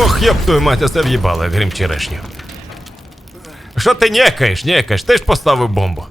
Ох, ёб твою мать, оце в'їбало, грім черешню. Що ти нєкаєш, нєкаєш? Ти ж поставив бомбу.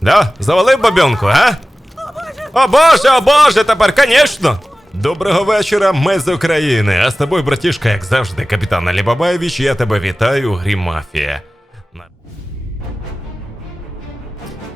Да? Завалив бабьонку, а? О боже, о боже, тепер, конечно! Доброго вечора, ми з України. А з тобою, братішка, як завжди, капітан Алібабаєвич, я тебе вітаю у Мафія.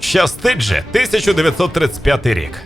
Щастить же 1935 рік.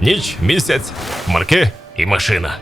Ніч, місяць, марки і машина.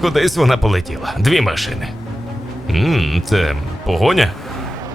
Кудись вона полетіла. Дві машини. Ммм, це погоня?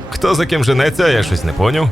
Хто за ким женеться, я щось не поняв.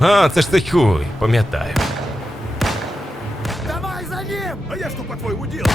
А, це ж ти хуй, пам'ятаю. Давай за ним! А я что, по-твоему, делаю?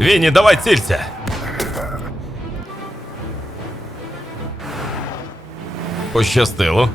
Вінні, давай цілься. Пощастило.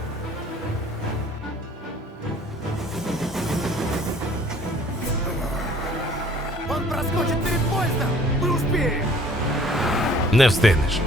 Не встигнеш.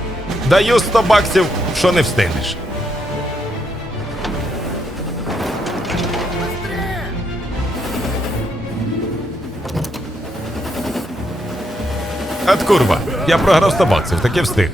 Даю 100 баксів, що не встигнеш. От курва, я програв 100 баксів, таки встиг.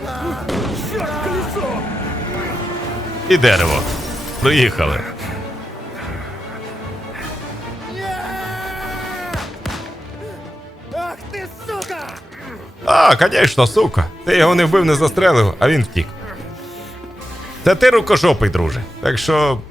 І дерево. Приїхали. А, конечно, сука. Ти його не вбив, не застрелив, а він втік. Це ти рукожопий, друже. Так що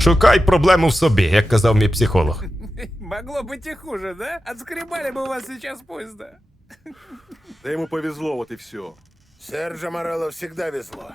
шукай проблему в собі, як казав мій психолог. Могло быть и хуже, да? Отскребали бы у вас сейчас поезда. Да ему повезло, вот и все. Сержа Морелло всегда везло.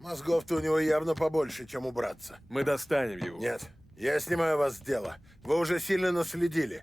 Мозгов-то у него явно побольше, чем у братца. Мы достанем его. Нет, я снимаю вас с дела. Вы уже сильно наследили.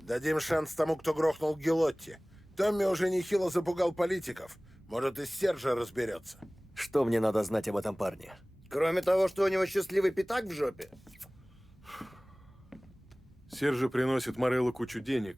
Дадим шанс тому, кто грохнул Гелотти. Томми уже нехило запугал политиков. Может, и Сержа разберется. Что мне надо знать об этом парне? Кроме того, что у него счастливый пятак в жопе. Сержи приносит Морелло кучу денег.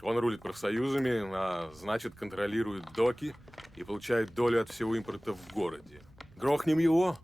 Он рулит профсоюзами, а значит контролирует доки и получает долю от всего импорта в городе. Грохнем его,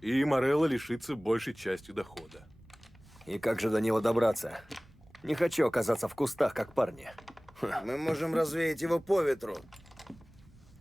и Морелло лишится большей частью дохода. И как же до него добраться? Не хочу оказаться в кустах, как парни. Мы можем развеять его по ветру.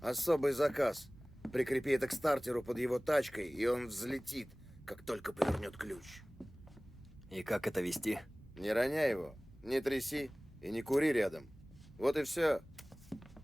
Особый заказ. Прикрепи это к стартеру под его тачкой, и он взлетит, как только повернет ключ. И как это вести? Не роняй его, не тряси и не кури рядом. Вот и все.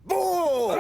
Бум!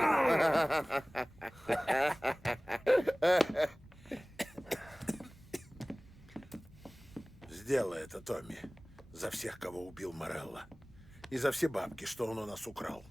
Сделай это, Томми. За всех, кого убил Морелло. И за все бабки, что он у нас украл.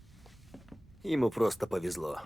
Ему просто повезло.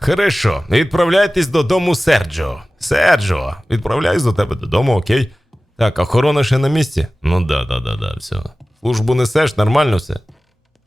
Хорошо, відправляйтесь додому Серджо. Серджо, відправляюсь до тебе додому, окей. Так, охорона ще на місці? Ну да, да, да, да, все. Службу несеш, нормально все.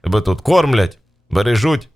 Тебе тут кормлять, бережуть.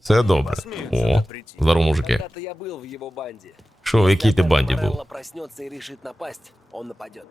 Все добре. О, здорово, мужики. Я был в его банде. Що, в якій ти банді був? проснется и решит напасть, он нападет.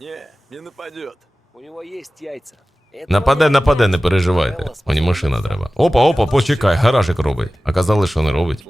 Не, не нападет. У него есть яйца. Это Нападе, нападе, не переживайте. Мені машина треба. Опа, опа, почекай, гаражик робить. А казали, що не робить.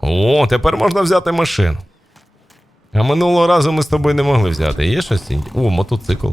О, тепер можна взяти машину. А минулого разу ми з тобою не могли взяти. Є щось? О, мотоцикл.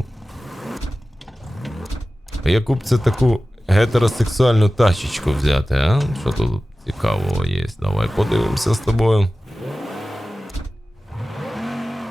А яку б це таку гетеросексуальну тачечку взяти, а? Що тут цікавого є? Давай подивимося з тобою.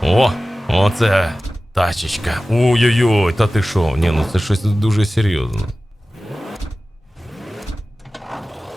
О! Оце тачечка. Ой-ой-ой, та ти що? Ні, ну це щось дуже серйозно.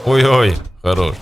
Ой-ой, хорош.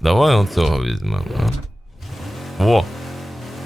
Давай оцього візьмемо. Во!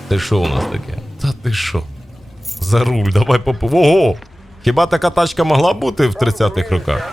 Ти що у нас таке? Та ти що? За руль, давай поп... Ого! Хіба така тачка могла бути в 30-х роках?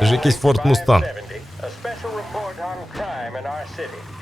Це ж якийсь Ford Mustang.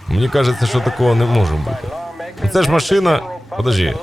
Мені кажеться, що такого не може бути. Ну, Це ж машина. Подожди.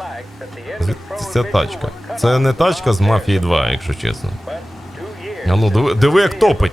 Ця тачка. Це не тачка з Мафії 2, якщо чесно. А ну, диви, диви як топить.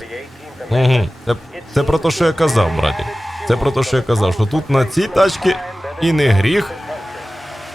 Угу. Це, це про те, що я казав, браті. Це про те, що я казав, що тут на цій тачці і не гріх,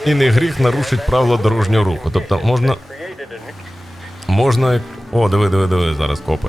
і не гріх нарушить правила дорожнього руху. Тобто можна. Можна. О, диви, диви, диви, зараз копи.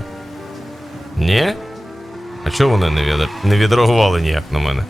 Ні? А чого вони не, від... не відреагували ніяк на мене?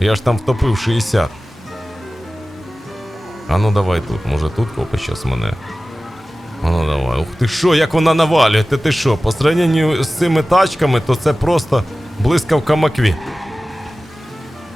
Я ж там втопив 60. А ну давай тут, може тут копи щас мене. А ну давай. Ух ти що, як вона навалює? Ти ти що? По сравненню з цими тачками, то це просто блискавка Маквін.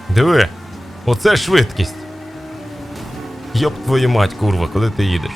Диви, оце швидкість. Йоп твою мать, курва, куди ти їдеш?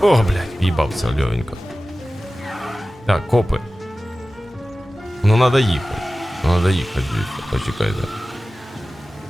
О, блядь, їбався льовенько. Так, копи. Ну, треба їхати. Ну, треба їхати звідси, почекайте.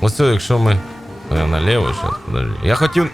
Ось це, якщо ми. Е, Наліво зараз, подожди. Я хотів.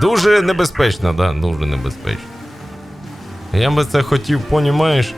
Дуже небезпечно, да, дуже небезпечно. Я би це хотів, понімаєш.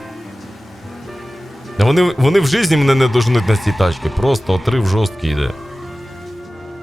Вони, вони в житті мене не дожнуть на цій тачці. Просто отрив жорсткий йде.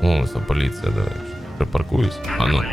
О, це поліція, давай. Припаркуюсь. А ну.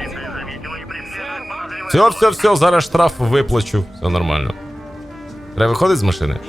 Все, все, все, зараз штраф виплачу. Все нормально. Треба виходити з машини.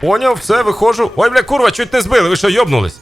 Поняв, все, виходжу. Ой, бля, курва, чуть не збили, ви що, йобнулись?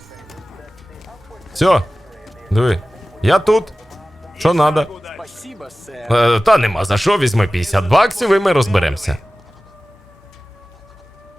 Все. Диви. Я тут. Що надо? Е, та нема за що, візьми 50 баксів і ми розберемося.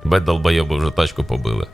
Бать долбойоби вже тачку побили.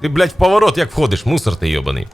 Ти, блядь, в поворот як входиш, мусор ти йобаний.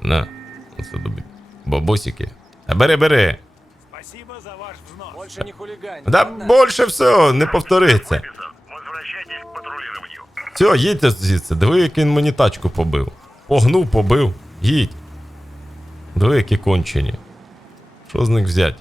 На, оце тобі. Бабосики. Бери, бери. Больше не хулигань. Да більше все, не повториться. Все, їдьте звідси. Диви, як він мені тачку побив. Погнув, побив. Їдь. Диви, які кончені. Що з них взять?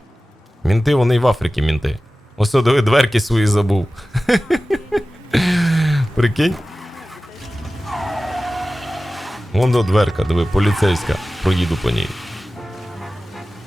Мінти, вони і в Африці мінти. Ось диви, дверки свої забув. Прикинь. Вон до дверка, диви, поліцейська. Проїду по ній.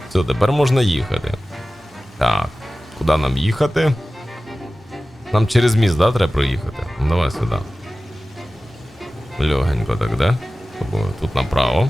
Все, тепер можна їхати. Так, куди нам їхати? Нам через міст, да, треба проїхати? Ну, давай сюди. Легенько так, да? Тобто Тут направо.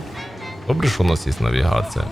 Добре, що у нас є навігація.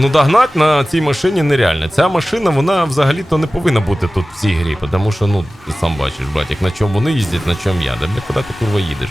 Ну, догнать на цій машині нереально. Ця машина, вона взагалі-то не повинна бути тут в цій грі, тому що, ну, ти сам бачиш, братик, на чому вони їздять, на чому я. Да, куди ти курва їдеш?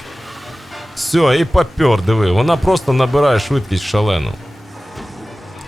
Все, і попер, диви. Вона просто набирає швидкість шалену.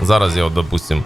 Зараз я, от, допустим,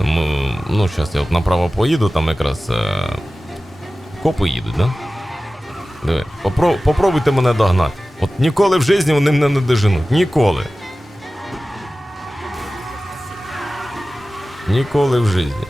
М, Ну, зараз я от направо поїду, там якраз е... копи їдуть, да? Диви, попро... попробуйте мене догнати. От ніколи в житті вони мене не доженуть. Ніколи. Ніколи в житті.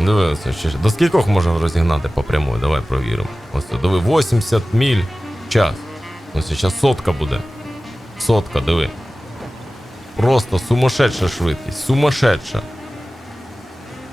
Диви, ось ще. До скількох можна розігнати по прямой? Давай провіримо. Ось диви, 80 міль час. Ось зараз сотка буде. Сотка, диви. Просто сумасшедша швидкість, сумасшедша.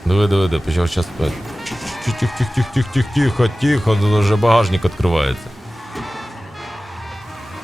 Диви, диви, диви, почав зараз. Тихо, тихо, тихо, вже багажник відкривається.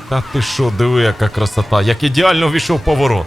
Та ти що, диви, яка красота, як ідеально війшов поворот.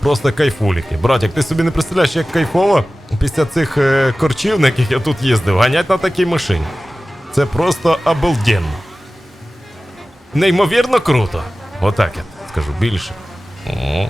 Просто кайфуліки. Братик, ти собі не представляєш, як кайфово після цих е, корчів, на яких я тут їздив, ганять на такій машині. Це просто обалденно. Неймовірно круто. Отак я скажу більше. О.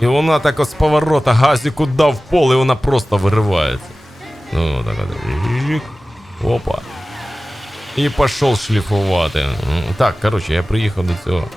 І вона так з поворота газіку дав в поле, і вона просто виривається. Ну, так от. Опа. І пішов шліфувати. Так, коротше, я приїхав до цього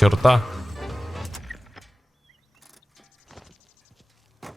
чорта.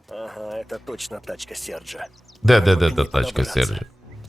Ага, это точно тачка Серджа. Де, де, де, де тачка. Сержі?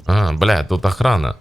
А, бля, тут охрана.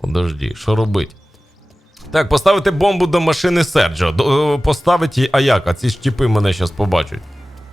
Подожди, що робить? Так, поставити бомбу до машини Серджо. До- е, Поставить а як? А ці ж тіпи мене зараз побачать.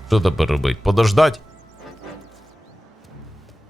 Що тепер робить? Подождать?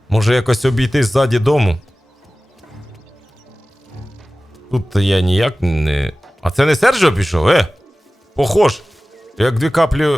Може якось обійти ззаді дому? Тут я ніяк не. А це не Серджо пішов? Е? Похож. Як дві каплі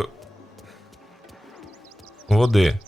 води.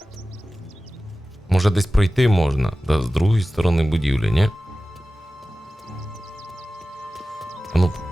Може десь пройти можна, да з другої сторони будівлі, ні?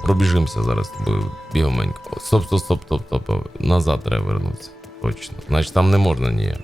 пробіжимося зараз з тобою бігаменько. О, Стоп, стоп, стоп, стоп, стоп. Назад треба вернутися. Точно. Значить там не можна ніяк.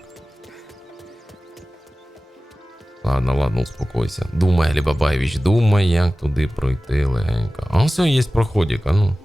Ладно, ладно, успокойся. Думай, Алібабаєвич, думай, як туди пройти легенько. А все, є проходик, а ну.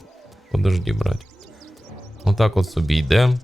Подожди, брать. Отак от собі йдемо.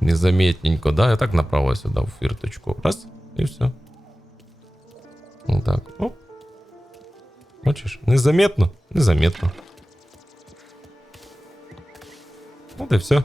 Незаметненько, да? Я так направо сюди в фірточку. Раз, і все. Отак. Оп. Бачиш? Незаметно? Незаметно. І все.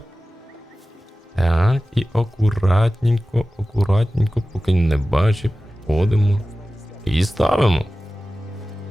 Так. І акуратненько, акуратненько, поки не бачить, ходимо. І ставимо.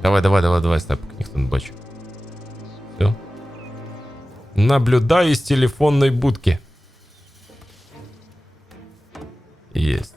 Давай, давай, давай, давай, став, поки ніхто не бачить. Все. Наблюдаю з телефонної будки. Єсть.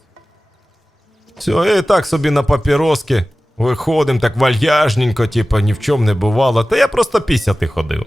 Все, і так собі на папіроски. Виходимо так вальяжненько, типа ні в чому не бувало. Та я просто пісяти ходив.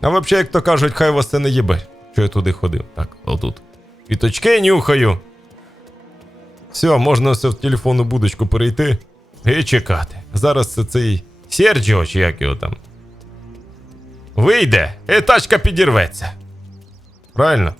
А взагалі, як то кажуть, хай вас це не їбе, що я туди ходив. Так, отут. Квіточки нюхаю. Все, можна все в телефонну будочку перейти і чекати. Зараз це цей Серджіо, чи як його там. Вийде, і тачка підірветься. Правильно?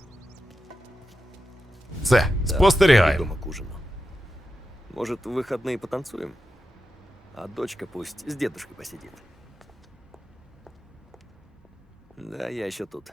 Все, спостерігаємо. Может, в выходные потанцуем? А дочка пусть с дедушкой посидит. Да, я еще тут.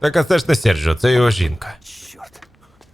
Так а це ж не Серджіо, це його жінка. Черт.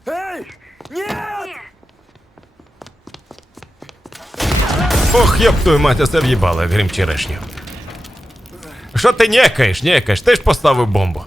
Эй! Нет! Ох, ёб твою мать, оце в'їбало, як грим черешню. Що ти нєкаєш, нєкаєш? Ти ж поставив бомбу.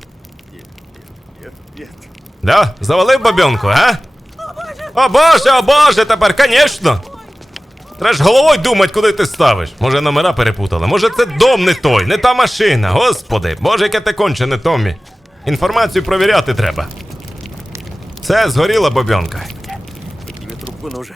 Да? Завалив бабенку, а? О боже, о боже, тепер, конечно. Треба ж головою думати, куди ти ставиш. Може, номера перепутали. Може, це дом не той, не та машина. Господи, боже, яке ти кончене, Томмі. Інформацію провіряти треба. Все, згоріла бабенка. Тебе трубку нужен.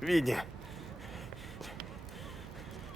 Видни.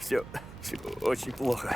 Все, все очень плохо.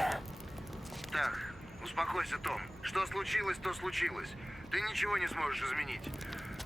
Так, успокойся, Том. Что случилось, то случилось. Ты ничего не сможешь изменить.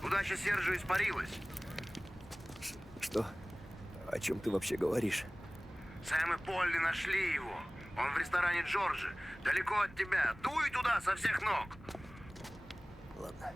Удача Сержа испарилась. Что? О чем ты вообще говоришь? Сэм и Полли нашли его. Он в ресторане Джорджи. Далеко от тебя. Дуй туда со всех ног. Ладно.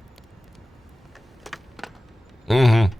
Угу.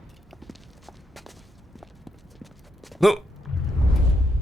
Ну.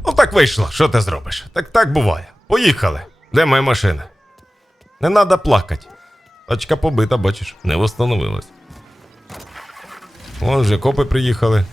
Ну так вийшло, що ти зробиш? Так так буває. Поїхали. Де моя машина? Не треба плакати. Тачка побита, бачиш, не восстановилась. Вон вже копи приїхали.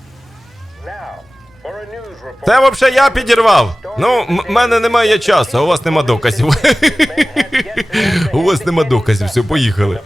Це взагалі я підірвав. Ну, м- мене немає часу, а у вас нема доказів. у вас нема доказів, все, поїхали.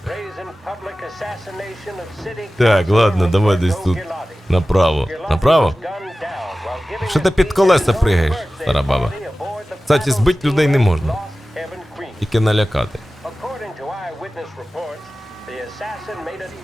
Так, ладно, давай десь тут направо. Направо? Що ти під колеса пригаєш, стара баба? Кстати, збити людей не можна, тільки налякати.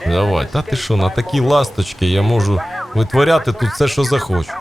Давай, та ти що, на такі ласточки я можу витворяти тут все, що захочу.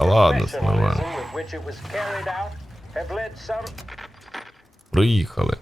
Ладно, нормально. Приїхали.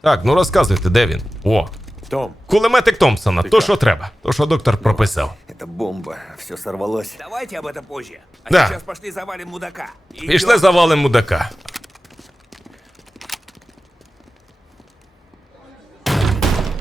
Так, ну розказуйте, де він? О, Том, кулеметик Томпсона, то що треба, то що доктор прописав. Это бомба. Все сорвалось. Давайте об этом позже. А Да. сейчас пошли завалим мудака. Идём. Пішли завалим мудака.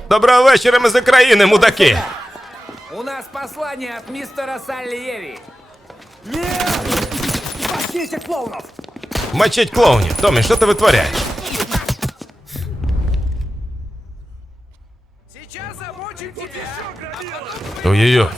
Доброго вечора, ми з України, мудаки! У нас послание от мистера Сальери. Мочить клоунів. Томі, що ти витворяєш? Сейчас замочим тебя. Ой-ой-ой.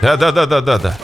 Да, да, да, да, да, да.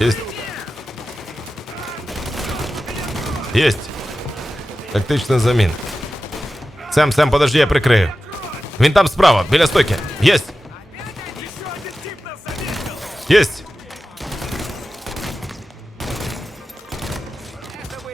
Есть. Есть. Тактична замін. Сем, Сем, подожди, я прикрию. Він там справа, біля стойки. Єсть. Єсть.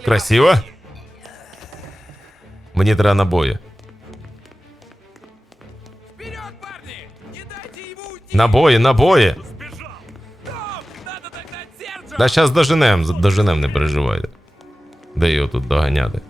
Красиво. Мені треба набої. Набої, набої. Да зараз доженем, доженем, не переживайте. Де його тут доганяти?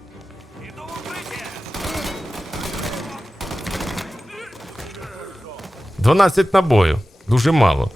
12 набоїв. Дуже мало.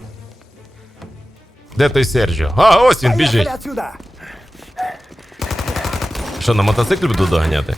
Де той Серджіо? А, ось він біжить. Що, на мотоциклі буду доганяти?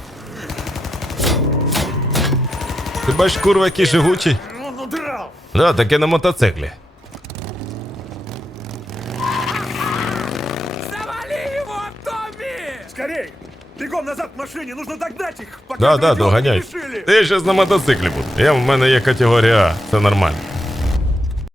Ти бачиш, курва, який живучий? Да, таке на мотоциклі. Да, да, догоняй. доганяй. Ти ще на мотоциклі буду. Я в мене є категорія А, це нормально.